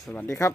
สวัสดีครับ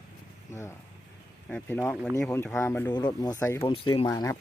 พี่น้องวันนี้ผมจะพามาดูรถมอเตอร์ไซค์ผมซื้อมานะครับ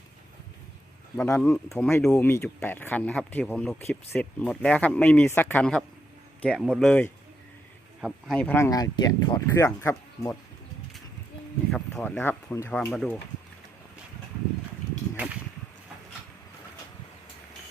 วันนั้นผมให้ดูมีจุดแปดคันนะครับ ที่ผมลงคลิปเสร็จหมดแล้วครับ ไม่มีสักคันครับ แกะหมดเลย ครับให้พนักงานแกะถอดเครื่องครับ หมดนี่ครับถอดแล้วครับ ผมจะพามาดูนี่ครับ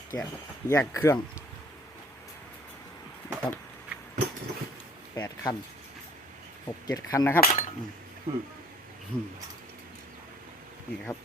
แกะแยกเครื่องนะครับแปดคัน หกเจ็ดคันนะครับนี่ครับ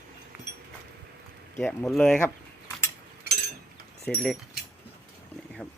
แกะหมดเลยครับ เศษเหล็กนี่ครับ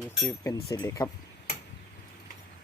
นี่คือเป็นเศษเหล็กครับ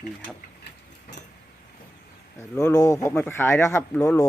นี่ครับโลโลผมมาไปขายแล้วครับ โลโล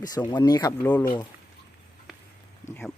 ไปส่งวันนี้ครับ โลโลนี่ครับ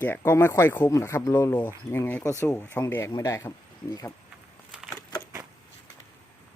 แกะก็ไม่ค่อยคุ้มหรอกครับ โลโล ยังไงก็สู้ทองแดงไม่ได้ครับ นี่ครับ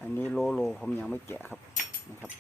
อันนี้โลโลผมยังไม่แกะครับนะครับ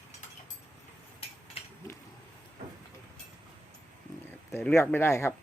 นี่ครับ แต่เลือกไม่ได้ครับ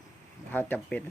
ถ้าจำเป็น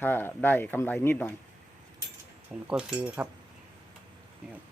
ถ้าได้กำไรนิดหน่อย ผมก็ซื้อครับนี่ครับ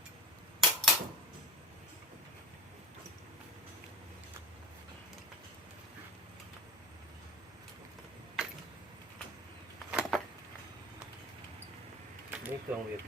นี่เครื่องเวฟ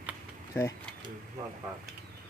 ใช่อืมนอนปาก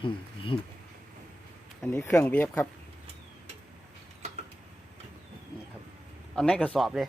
อืมอันนี้เครื่องเวฟครับนี่ครับอันนี้กระสอบเลย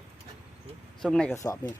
ซุ่มในกระสอบนี่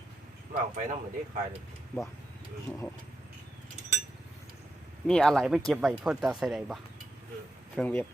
วางไปน้ำเหมือนได้ขายเลยบ่อืมโอ้โหมีอะไรไม่เก็บไว้เพ่อจะใส่ใดบ่อืมเครื่องเวฟ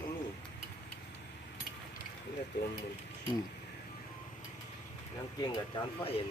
นี่นี่ก็ตัวมันอืมน้ำเกียงกับจานไฟเห็น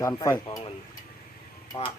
จานไฟของมันปาก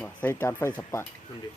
บ่ใส่จานไฟสปาร์คมันดิ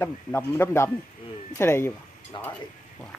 ดำดำดำดำนี่อืมใช่ได้อยู่บ่ได้ว้า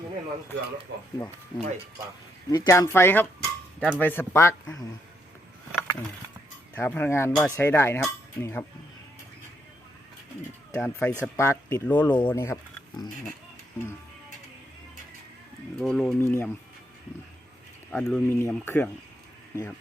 ไม่ได้นอนเครื่องแล้วก็บ่อืมไฟปากมีจานไฟครับ จานไฟสปาร์คอืมอืมถามพนักงานว่าใช้ได้นะครับ นี่ครับ จานไฟสปาร์คติดโลโลนี่ครับอืมครับอืมโลโลมิเนียมอืมอลูมิเนียมเครื่องนี่ครับ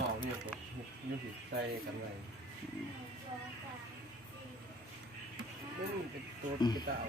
บอกเนี่ยก็ยุติใส่กันไรนี่เป็นตัวกีตาร์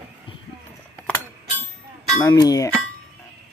ไม่มี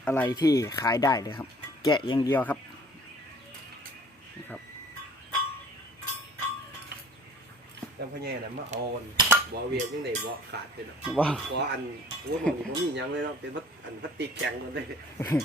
อะไรที่ขายได้เลยครับ แกะอย่างเดียวครับนะครับแต่พ่อแย่น่ะมาเอาอันบ่เวียนยังไงบ่ขาดเป็นอะว่าบ่อันโอ้ยมันบ่มีหยังเลยเนาะเป็นพลาอันพลาสติกแข็งหมดเลย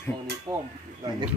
เอานี่ป้อมหน่อยหนึง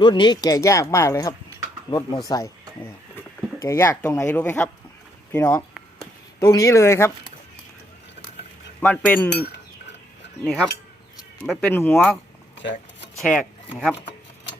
รุ่นนี้แกะยากมากเลยครับรถมอเตอร์ไซค์เนี่ยแกะยากตรงไหนรู้ไหมครับ พี่น้อง ตรงนี้เลยครับ มันเป็นนี่ครับ มันเป็นหัวแช็คแฉกนะครับ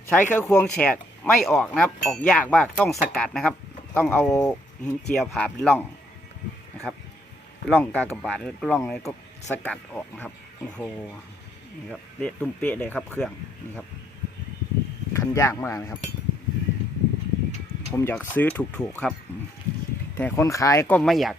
ใช้เครื่องควงแฉกไม่ออกนะครับ ออกยากมากต้องสกัดนะครับ ต้องเอาหินเจียผ่าเป็นร่องนะครับร่องกากบาทหรือร่องอะไรก็สกัดออกนะครับโอ้โหนี่ครับเละตุ้มเป๊ะเลยครับเครื่องนี่ครับ คันยากมากนะครับ ผมอยากซื้อถูกๆครับ แต่คนขายก็ไม่อยาก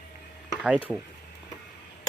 ขายถูก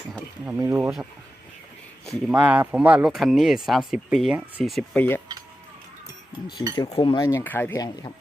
นะครับเราไม่รู้ครับ ขี่มา ผมว่ารถคันนี้สามสิบปีสี่สิบปีขี่จนคุ้มแล้วยังขายแพงอีกครับ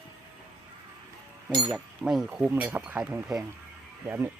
ไม่อยากไม่คุ้มเลยครับ ขายแพงๆแบบนี้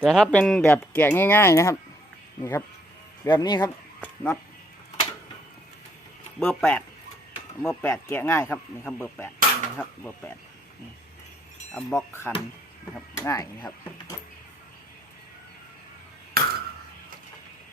แต่ถ้าเป็นแบบแกะง่าย ๆนะครับ นี่ครับ แบบนี้ครับน็อตเบอร์แปด เบอร์แปดแกะง่ายครับนี่ครับเบอร์แปดนะครับเบอร์แปดอัมบ็อกคันนะครับง่ายนะครับ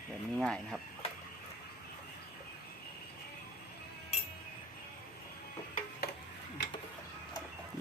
แบบนี้ง่ายนะครับ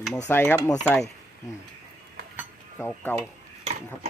โมอไซค์ครับโมอไซค์อืมเก่านะครับ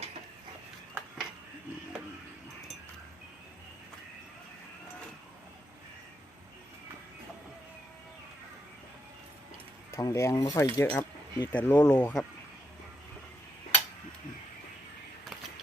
ทองแดงไม่ค่อยเยอะครับ มีแต่โลโลครับ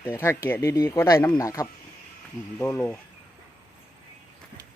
แต่ถ้าแกะดีๆก็ได้น้ำหนักครับอืมโลโล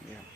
นี่ครับ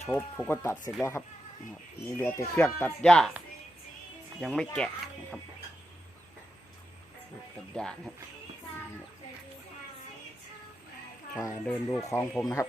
โชบผมก็ตัดเสร็จแล้วครับนี่เหลือแต่เครื่องตัดหญ้า ยังไม่แกะนะครับตัดหญ้าครับมาเดินดูของผมนะครับ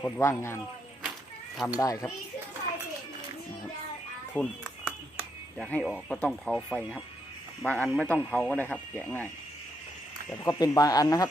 คนว่างงานทำได้ครับนะครับทุน อยากให้ออกก็ต้องเผาไฟนะครับ บางอันไม่ต้องเผาก็ได้ครับ แกะง่าย แต่ก็เป็นบางอันนะครับ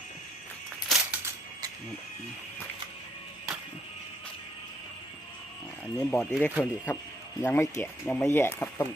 อันนี้บอร์ดอิเล็กทรอนิกส์ครับ ยังไม่แกะยังไม่แยกครับต้อง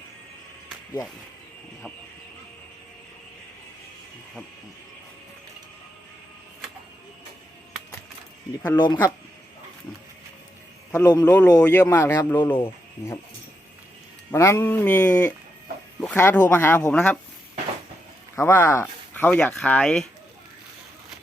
แยกนะครับครับนี่พัดลมครับ พัดลมโลโล เยอะมากเลยครับ โลโลนี่ครับวันนั้นมีลูกค้าโทรมาหาผมนะครับเขาว่าเขาอยากขาย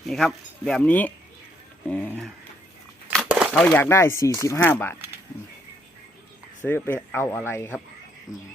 นี่ครับ แบบนี้เขาอยากได้สี่สิบห้าบาท ซื้อไปเอาอะไรครับม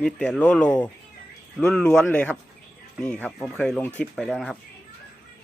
มีแต่โลโลล้วนๆเลยครับ นี่ครับ ผมเคยลงคลิปไปแล้วนะครับ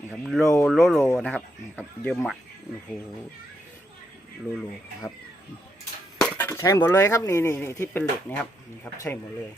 นี่ครับโลโลโลนะครับนี่ครับเยอะมากโอ้โห โลโลครับ ใช้หมดเลยครับนี่นี่นี่ที่เป็นเหล็กนี่ครับนี่ครับ ใช้หมดเลย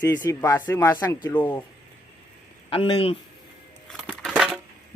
สี่สิบบาทซื้อมาสั่งกิโล อันหนึ่ง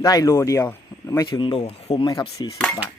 ได้โลเดียว ไม่ถึงโลคุ้มไหมครับสี่สิบบาท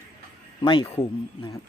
ไม่คุ้มนะครับ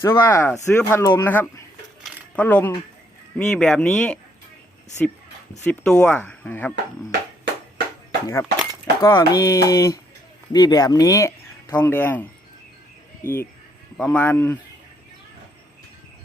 ซื้อว่าซื้อพัดลมนะครับ พัดลมมีแบบนี้สิบสิบตัวนะครับนี่ครับ แล้วก็มีมีแบบนี้ทองแดงอีก ประมาณ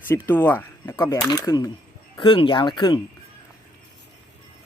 สิบตัว แล้วก็แบบนี้ครึ่งหนึ่งครึ่งอย่างละครึ่ง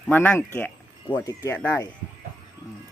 มานั่งแกะกลัวจะแกะได้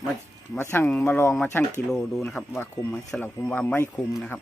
มามาชั่งมาลองมาชั่งกิโลดูนะครับ ว่าคุมไหมสำหรับผมว่าไม่คุมนะครับ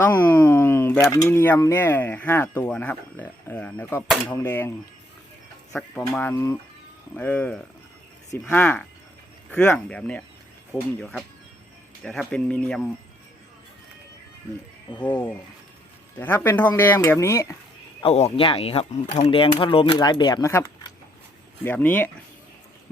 ต้องแบบมิเนียมเนี่ยห้าตัวนะครับแล้วเออแล้วก็เป็นทองแดง สักประมาณ เออสิบห้าเครื่องแบบเนี้ยคุมอยู่ครับ แต่ถ้าเป็นมิเนียมนี่โอ้โหแต่ถ้าเป็นทองแดงแบบนี้ เอาออกยากอีกครับ ทองแดงพัดลมมีหลายแบบนะครับ แบบนี้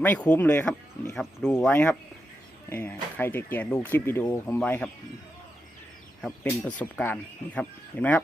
ไม่คุ้มเลยครับนี่ครับ ดูไว้ครับเออใครจะแกะดูคลิปวิดีโอผมไว้ครับ ครับเป็นประสบการณ์นี่ครับ เห็นไหมครับ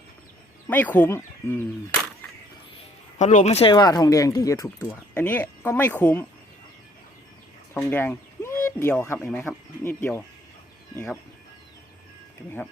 ไม่คุ้ม อืมพัดลมไม่ใช่ว่าทองแดงจะเยอะถูกตัว อันนี้ก็ไม่คุ้ม ทองแดงนิดเดียวครับเห็นไหมครับนิดเดียว นี่ครับเห็นไหมครับ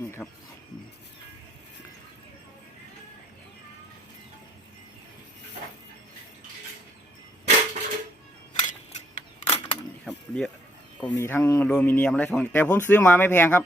นี่ครับ นี่ครับเรียกก็มีทั้งโลมิเนียมและทอง แต่ผมซื้อมาไม่แพงครับ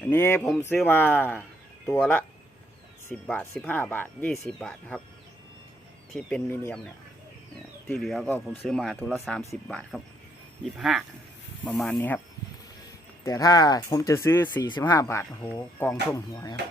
อันนี้ผมซื้อมาตัวละสิบบาทสิบห้าบาทยี่สิบบาทนะครับ ที่เป็นมิเนียมเนี่ยเนี่ยที่เหลือก็ผมซื้อมาตัวละสามสิบบาทครับยี่ห้า ประมาณนี้ครับ แต่ถ้าผมจะซื้อสี่สิบห้าบาท โอ้โห กองท่วมหัวนะครับ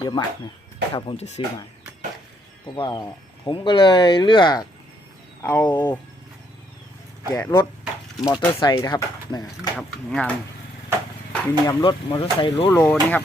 เยอะมากนะถ้าผมจะซื้อมา เพราะว่าผมก็เลยเลือกเอาแกะรถมอเตอร์ไซค์นะครับนี่นะครับ งานมีเนียมรถมอเตอร์ไซค์โลโลนี่ครับ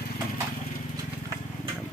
นะครับ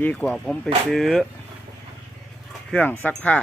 ดีกว่าผมไปซื้อ เครื่องซักผ้า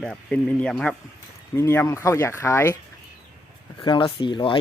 แบบเป็นมิเนียมครับ มิเนียมเข้าอยากขาย เครื่องละสี่ร้อย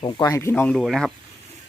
ผมก็ให้พี่น้องดูนะครับ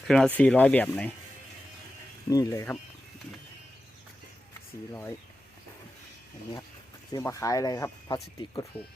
เครื่องละสี่ร้อยแบบไหน นี่เลยครับสี่ร้อยอย่างนี้ครับซื้อมาขายอะไรครับ พลาสติกก็ถูก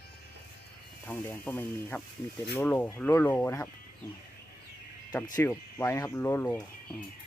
ทองแดงก็ไม่มีครับ มีแต่โลโลโลโลนะครับจำชื่อไว้นะครับ โลโล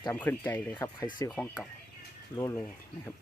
จำขึ้นใจเลยครับ ใครซื้อของเก่า โลโลนะครับ